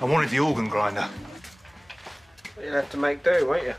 I wanted the organ grinder. You'll have to make do, won't you?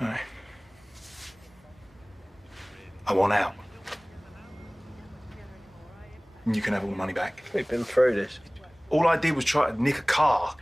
Right. I want out. And you can have all the money back. We've been through this. All I did was try to nick a car.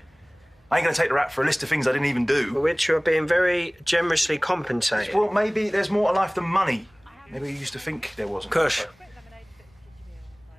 I ain't gonna take the rap for a list of things I didn't even For do. which you're being very generously compensated. Well, maybe there's more to life than money. Maybe you used to think there wasn't. Kush,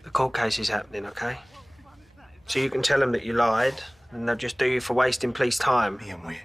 the court case is happening, okay? So you can tell them that you lied, and they'll just do you for wasting police time. Ian, we.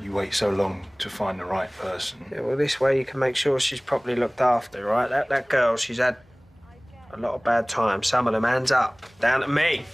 You wait so long to find the right person. Yeah, well, this way you can make sure she's properly looked after, right? That that girl, she's had a lot of bad times. Some of them hands up, down to me.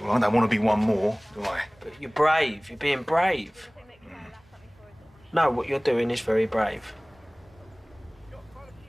Well, I don't want to be one more, do I? But you're brave. You're being brave. Mm. No, what you're doing is very brave.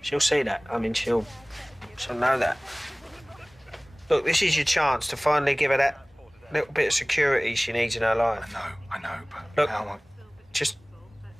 She'll see that. I mean, she'll she'll know that. Look, this is your chance to finally give her that little bit of security she needs in her life. I know, I know, but Look, now I... just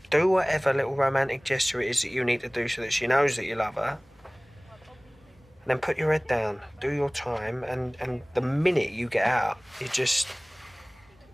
do whatever little romantic gesture it is that you need to do so that she knows that you love her. And then put your head down, do your time, and, and the minute you get out, you just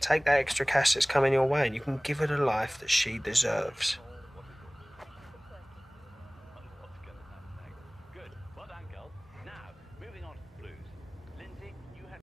take that extra cash that's coming your way and you can give her the life that she deserves.